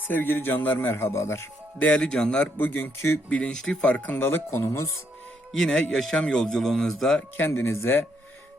Sevgili canlar merhabalar. Değerli canlar bugünkü bilinçli farkındalık konumuz yine yaşam yolculuğunuzda kendinize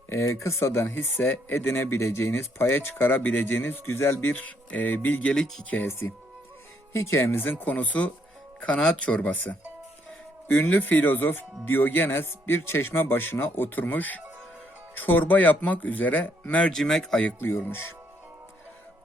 e, kısadan hisse edinebileceğiniz, paya çıkarabileceğiniz güzel bir e, bilgelik hikayesi. Hikayemizin konusu kanaat çorbası. Ünlü filozof Diogenes bir çeşme başına oturmuş, çorba yapmak üzere mercimek ayıklıyormuş.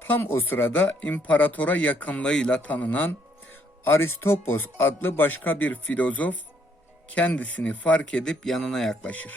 Tam o sırada imparatora yakınlığıyla tanınan Aristopos adlı başka bir filozof kendisini fark edip yanına yaklaşır.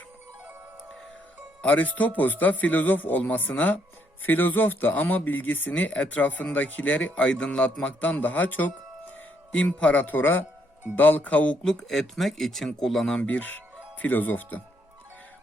Aristopos da filozof olmasına filozof da ama bilgisini etrafındakileri aydınlatmaktan daha çok imparatora dal kavukluk etmek için kullanan bir filozoftu.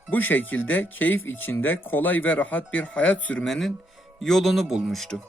Bu şekilde keyif içinde kolay ve rahat bir hayat sürmenin yolunu bulmuştu.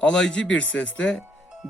Alaycı bir sesle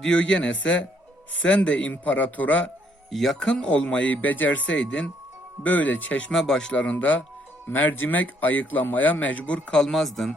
Diogenes'e sen de imparatora yakın olmayı becerseydin böyle çeşme başlarında mercimek ayıklamaya mecbur kalmazdın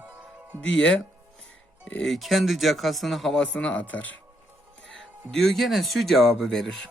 diye e, kendi cakasını havasına atar. Diogenes şu cevabı verir.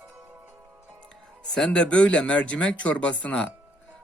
Sen de böyle mercimek çorbasına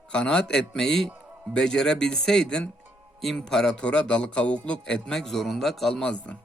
kanaat etmeyi becerebilseydin imparatora dal kavukluk etmek zorunda kalmazdın.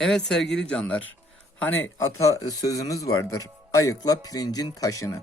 Evet sevgili canlar, hani ata sözümüz vardır. Ayıkla pirincin taşını.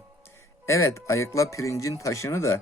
Evet ayıkla pirincin taşını da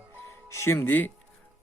şimdi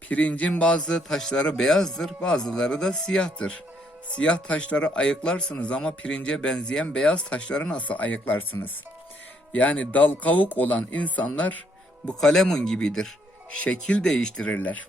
pirincin bazı taşları beyazdır, bazıları da siyahtır. Siyah taşları ayıklarsınız ama pirince benzeyen beyaz taşları nasıl ayıklarsınız? Yani dal kavuk olan insanlar bu kalemun gibidir. Şekil değiştirirler.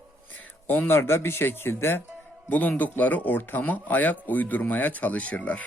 Onlar da bir şekilde bulundukları ortama ayak uydurmaya çalışırlar.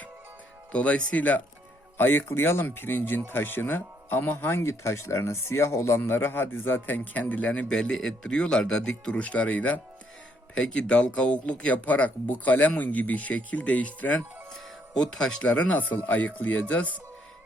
Dolayısıyla ayıklayalım pirincin taşını ama hangi taşlarını siyah olanları hadi zaten kendilerini belli ettiriyorlar da dik duruşlarıyla. Peki dal kavukluk yaparak bu kalemun gibi şekil değiştiren o taşları nasıl ayıklayacağız?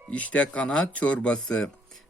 İşte kanaat çorbası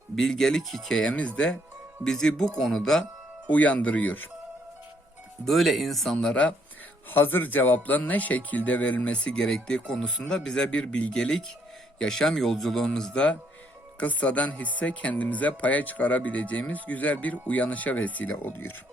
bilgelik hikayemiz de bizi bu konuda uyandırıyor. Böyle insanlara hazır cevapların ne şekilde verilmesi gerektiği konusunda bize bir bilgelik, yaşam yolculuğumuzda kıssadan hisse kendimize paya çıkarabileceğimiz güzel bir uyanışa vesile oluyor.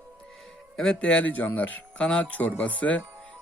Evet değerli canlar, kanaat çorbası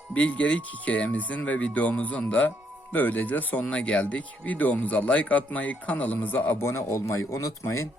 bilgelik hikayemizin ve videomuzun da böylece sonuna geldik. Videomuza like atmayı, kanalımıza abone olmayı unutmayın.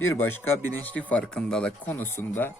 Bir başka bilinçli farkındalık konusunda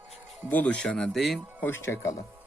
buluşana değin. Hoşçakalın.